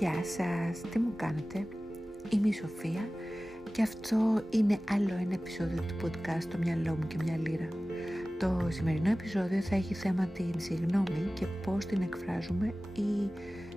Γεια σας, τι μου κάνετε, είμαι η Σοφία και αυτό είναι άλλο ένα επεισόδιο του podcast «Το μυαλό μου και μια λίρα». Το σημερινό επεισόδιο θα έχει θέμα την συγνώμη και πώς την εκφράζουμε ή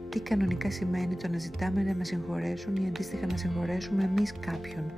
τι κανονικά σημαίνει το να ζητάμε να μας συγχωρέσουν ή αντίστοιχα να συγχωρέσουμε εμείς κάποιον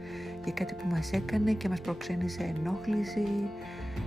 για κάτι που μας έκανε και μας προξένησε ενόχληση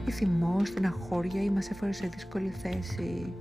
ή θυμό, στεναχώρια ή μας έφερε σε δύσκολη θέση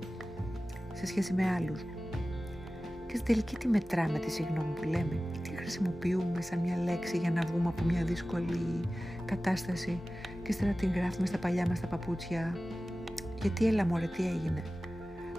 σε σχέση με άλλους. Και στην τελική τι μετράμε τη συγγνώμη που λέμε, τι χρησιμοποιούμε σαν μια λέξη για να βγούμε από μια δύσκολη κατάσταση και ύστερα την γράφουμε στα παλιά μας τα παπούτσια. Γιατί έλα μωρέ, τι έγινε;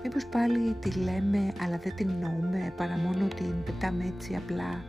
Μήπως πάλι τη λέμε αλλά δεν την εννοούμε παρά μόνο την πετάμε έτσι απλά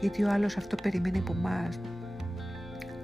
γιατί ο άλλος αυτό περιμένει από εμάς.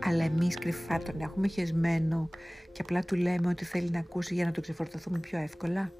Αλλά εμείς κρυφά τον έχουμε χεσμένο και απλά του λέμε ότι θέλει να ακούσει για να το ξεφορτωθούμε πιο εύκολα.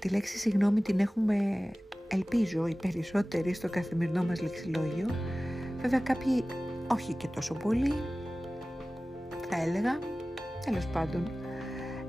Τη λέξη συγγνώμη την έχουμε, ελπίζω, οι περισσότεροι στο καθημερινό μας λεξιλόγιο. Βέβαια κάποιοι όχι και τόσο πολύ, θα έλεγα, τέλος πάντων.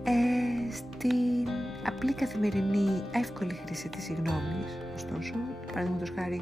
Ε, στην απλή καθημερινή εύκολη χρήση της συγγνώμης, ωστόσο, παραδείγματος χάρη,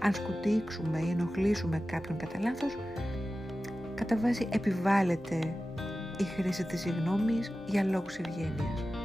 αν σκουτίξουμε ή ενοχλήσουμε κάποιον κατά λάθος, κατά βάση επιβάλλεται η χρήση της συγγνώμης για λόγους ευγένειας.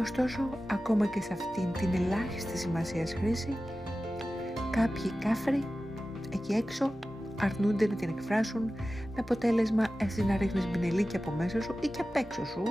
Ωστόσο, ακόμα και σε αυτήν την ελάχιστη σημασία χρήση, κάποιοι κάφροι εκεί έξω αρνούνται να την εκφράσουν με αποτέλεσμα εσύ να ρίχνεις μπινελίκια από μέσα σου ή και απ' έξω σου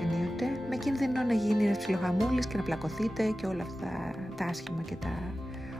ενίοτε με κίνδυνο να γίνει ένας ψιλοχαμούλης και να πλακωθείτε και όλα αυτά τα άσχημα και τα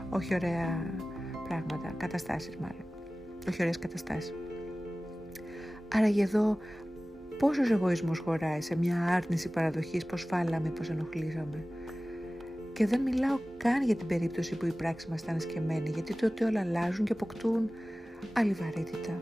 όχι ωραία πράγματα, καταστάσεις μάλλον, όχι ωραίες καταστάσεις. Άρα εδώ Πόσος εγωισμός χωράει σε μια άρνηση παραδοχής πως φάλαμε, πως ενοχλήσαμε; Και δεν μιλάω καν για την περίπτωση που η πράξη μας ήταν ασκεμένη, γιατί τότε όλα αλλάζουν και αποκτούν άλλη βαρύτητα.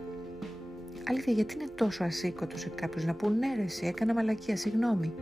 Αλήθεια, γιατί είναι τόσο ασήκωτος σε κάποιους να πούν ναι ρε έκανα μαλακία, συγγνώμη.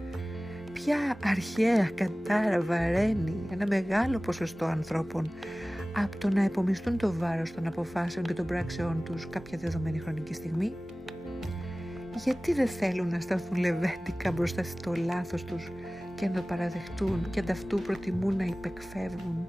Ποια αρχαία κατάρα βαραίνει ένα μεγάλο ποσοστό ανθρώπων από το να επομιστούν το βάρος των αποφάσεων και των πράξεών τους κάποια δεδομένη χρονική στιγμή; Γιατί δεν θέλουν να σταθούν λεβέντικα μπροστά στο λάθος τους και να το παραδεχτούν και ανταυτού προτιμούν να υπεκφεύγουν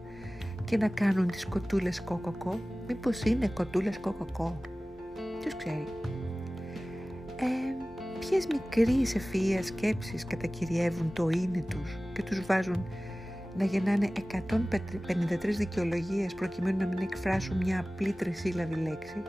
και να κάνουν τις κοτούλες κοκοκό; Μήπως είναι κοτούλες κοκοκό; Ποιος ξέρει. Ε, ποιες μικρές ευφυΐες σκέψεις κατακυριεύουν το είναι τους και τους βάζουν να γεννάνε 153 δικαιολογίες προκειμένου να μην εκφράσουν μια απλή τρισύλλαβη λέξη;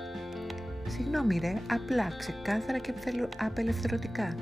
Συγγνώμη ρε, απλά, ξεκάθαρα και απελευθερωτικά.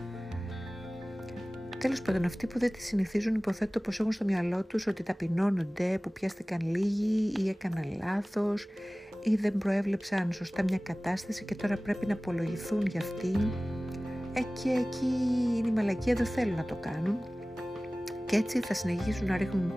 Τέλος πάντων, αυτοί που δεν τη συνηθίζουν υποθέτω πως έχουν στο μυαλό τους ότι ταπεινώνονται, που πιάστηκαν λίγοι ή έκαναν λάθος ή δεν προέβλεψαν σωστά μια κατάσταση και τώρα πρέπει να απολογηθούν για αυτήν. Ε, και εκεί είναι η μαλακία, δεν θέλουν να το κάνουν. Και έτσι θα συνεχίσουν να ρίχνουν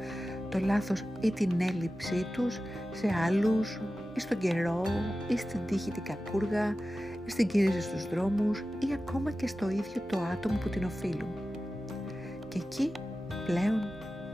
το λάθος ή την έλλειψή τους σε άλλους ή στον καιρό ή στην τύχη την κακούργα ή στην κίνηση στους δρόμους ή ακόμα και στο ίδιο το άτομο που την οφείλουν. Και εκεί πλέον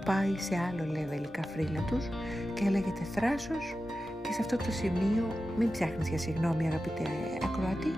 πάει σε άλλο level η καφρίλα τους και λέγεται θράσος και σε αυτό το σημείο μην ψάχνεις για συγγνώμη αγαπητέ ακροατή,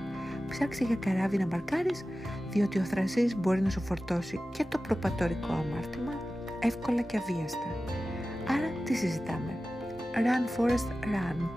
ψάξε για καράβι να μπαρκάρεις διότι ο θρασής μπορεί να σου φορτώσει και το προπατορικό αμάρτημα εύκολα και αβίαστα. Άρα τι συζητάμε; Run Forest Run.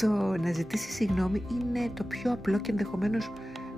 Το να ζητήσει συγγνώμη είναι το πιο απλό και ενδεχομένως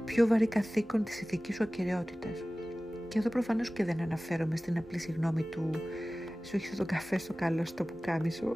πιο βαρύ καθήκον της ηθικής σου ακαιρεότητας. Και εδώ προφανώς και δεν αναφέρομαι στην απλή συγγνώμη του σου έχεις τον καφέ στο καλό στο πουκάμισο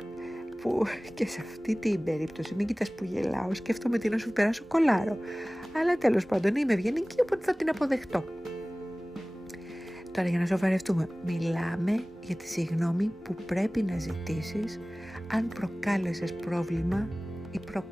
που και σε αυτή την περίπτωση μην κοιτάς που γελάω σκέφτομαι τι να σου περάσω κολάρο αλλά τέλος πάντων είμαι ευγενική οπότε θα την αποδεχτώ Τώρα για να σοβαρευτούμε, μιλάμε για τη συγνώμη που πρέπει να ζητήσεις αν προκάλεσες πρόβλημα ή προ...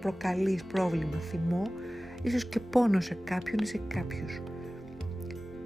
προκαλείς πρόβλημα, θυμό, ίσως και πόνο σε κάποιον ή σε κάποιους.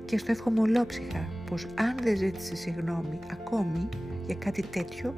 Και στο εύχομαι ολόψυχα πως αν δεν ζήτησες συγγνώμη ακόμη για κάτι τέτοιο,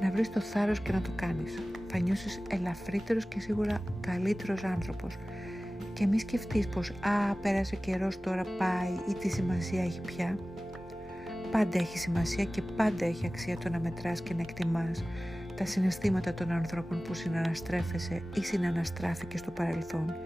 να βρεις το θάρρος και να το κάνεις. Θα νιώσεις ελαφρύτερος και σίγουρα καλύτερος άνθρωπος και μη σκεφτείς πως «Α, πέρασε καιρός, τώρα πάει» ή τι σημασία έχει πια. Πάντα έχει σημασία και πάντα έχει αξία το να μετράς και να εκτιμάς τα συναισθήματα των ανθρώπων που συναναστρέφεσαι ή συναναστράφηκες στο παρελθόν.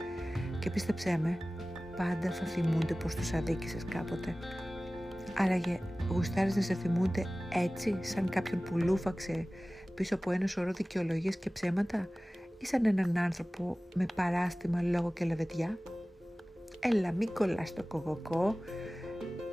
Και πίστεψέ με, πάντα θα θυμούνται πως τους αδίκησες κάποτε. Άραγε, γουστάρεις να σε θυμούνται έτσι, σαν κάποιον που λούφαξε πίσω από ένα σωρό δικαιολογίες και ψέματα; Ή σαν έναν άνθρωπο με παράστημα λόγο και λεβετιά. Έλα, μην κολλάς το κογοκό.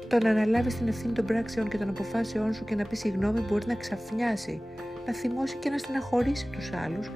Το να αναλάβεις την ευθύνη των πράξεων και των αποφάσεών σου και να πεις συγγνώμη μπορεί να ξαφνιάσει, να θυμώσει και να στεναχωρήσει τους άλλους,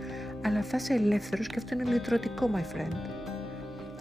αλλά θα είσαι ελεύθερος και αυτό είναι λυτρωτικό, my friend.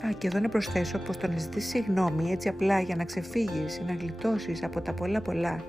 Α, και εδώ να προσθέσω πως το να ζητήσει συγγνώμη έτσι απλά για να ξεφύγεις ή να γλιτώσεις από τα πολλά πολλά,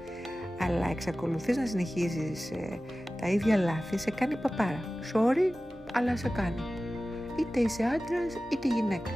αλλά εξακολουθείς να συνεχίζεις ε, τα ίδια λάθη, σε κάνει παπάρα. Sorry, αλλά σε κάνει. Είτε είσαι άντρας είτε γυναίκα.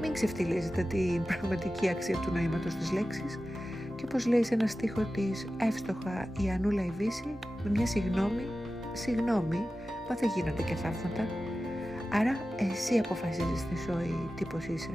Μην ξεφτυλίζετε την πραγματική αξία του νοήματος της λέξης και όπως λέει σε ένα στίχο της εύστοχα η Ανούλα Ιβύση με μια συγγνώμη, συγγνώμη, μα δεν γίνονται και θαύματα. Άρα εσύ αποφασίζεις στη ζωή τι πως είσαι.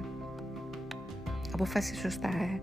Αποφάσισε σωστά, ε.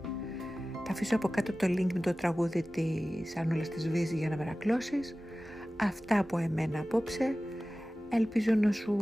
Θα αφήσω από κάτω το link με το τραγούδι της Ανούλας της Βίζη για να μερακλώσεις. Αυτά από εμένα απόψε. Ελπίζω να σου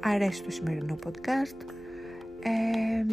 αρέσει το σημερινό podcast. Ε,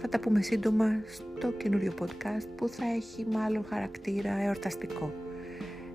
θα τα πούμε σύντομα στο καινούριο podcast που θα έχει μάλλον χαρακτήρα εορταστικό.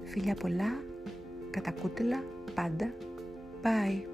Φιλιά πολλά, κατακούτελα, πάντα. Bye.